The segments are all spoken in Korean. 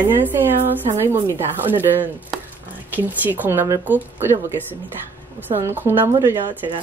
안녕하세요. 상의모입니다. 오늘은 아, 김치 콩나물국 끓여보겠습니다. 우선 콩나물을요 제가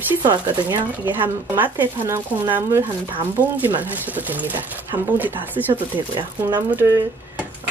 씻어 왔거든요. 이게 한 마트에 파는 콩나물 한 반 봉지만 하셔도 됩니다. 한 봉지 다 쓰셔도 되고요. 콩나물을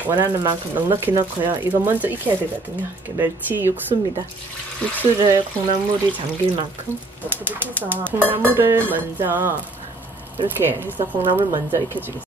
원하는 만큼 넉넉히 넣고요. 이거 먼저 익혀야 되거든요. 멸치 육수입니다. 육수를 콩나물이 잠길 만큼 이렇게 해서 콩나물을 먼저 이렇게 해서 콩나물 먼저 익혀주겠습니다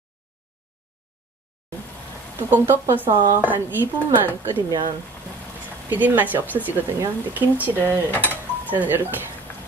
뚜껑 덮어서 한 2분만 끓이면 비린 맛이 없어지거든요. 근데 김치를 저는 이렇게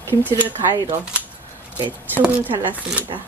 김치를 가위로 대충 잘랐습니다.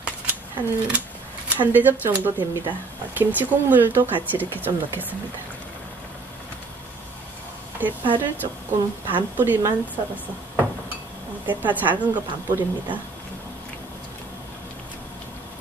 한, 한 대접 정도 됩니다. 김치 국물도 같이 이렇게 좀 넣겠습니다. 대파를 조금 반 뿌리만 썰어서 어, 대파 작은 거 반 뿌립니다.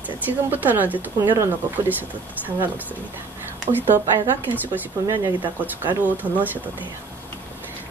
자, 지금부터는 이제 뚜껑 열어놓고 끓이셔도 상관없습니다. 혹시 더 빨갛게 하시고 싶으면 여기다 고춧가루 더 넣으셔도 돼요.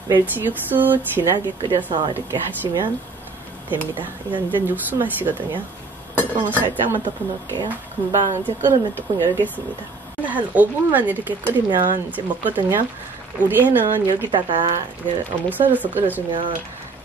멸치 육수 진하게 끓여서 이렇게 하시면 됩니다. 이건 이제 육수 맛이거든요. 뚜껑을 살짝만 덮어 놓을게요. 금방 이제 끓으면 뚜껑 열겠습니다. 한 5분만 이렇게 끓이면 이제 먹거든요. 우리 애는 여기다가 어묵 썰어서 끓여주면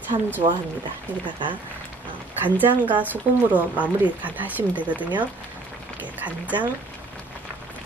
참 좋아합니다. 여기다가 어, 간장과 소금으로 마무리 간 하시면 되거든요. 이렇게 간장,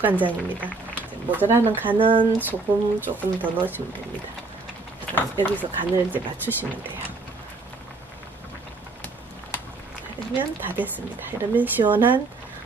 국간장입니다. 모자라는 간은 소금 조금 더 넣으시면 됩니다. 여기서 간을 이제 맞추시면 돼요. 이러면 다 됐습니다. 이러면 시원한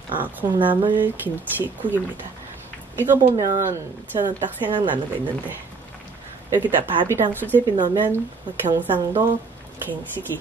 아, 콩나물 김치국입니다. 이거 보면 저는 딱 생각나는 거 있는데 여기다 밥이랑 수제비 넣으면 뭐 경상도 갱식이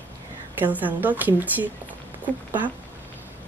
경상도 김치국밥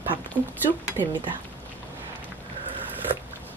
밥국죽 됩니다.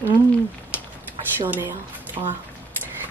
음. 시원해요. 와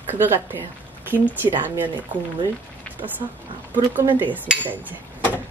그거 같아요. 김치 라면에 국물 떠서? 아, 불을 끄면 되겠습니다 이제.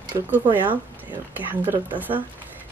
불 끄고요. 이렇게 한 그릇 떠서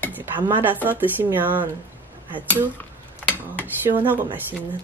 이제 밥 말아서 드시면 아주 어, 시원하고 맛있는.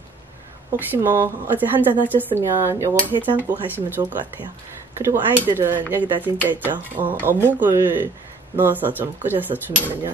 혹시 뭐 어제 한잔 하셨으면 요거 해장국 하시면 좋을 것 같아요. 그리고 아이들은 여기다 진짜 있죠. 어, 어묵을 넣어서 좀 끓여서 주면은요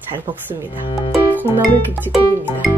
잘 먹습니다. 콩나물 김치국입니다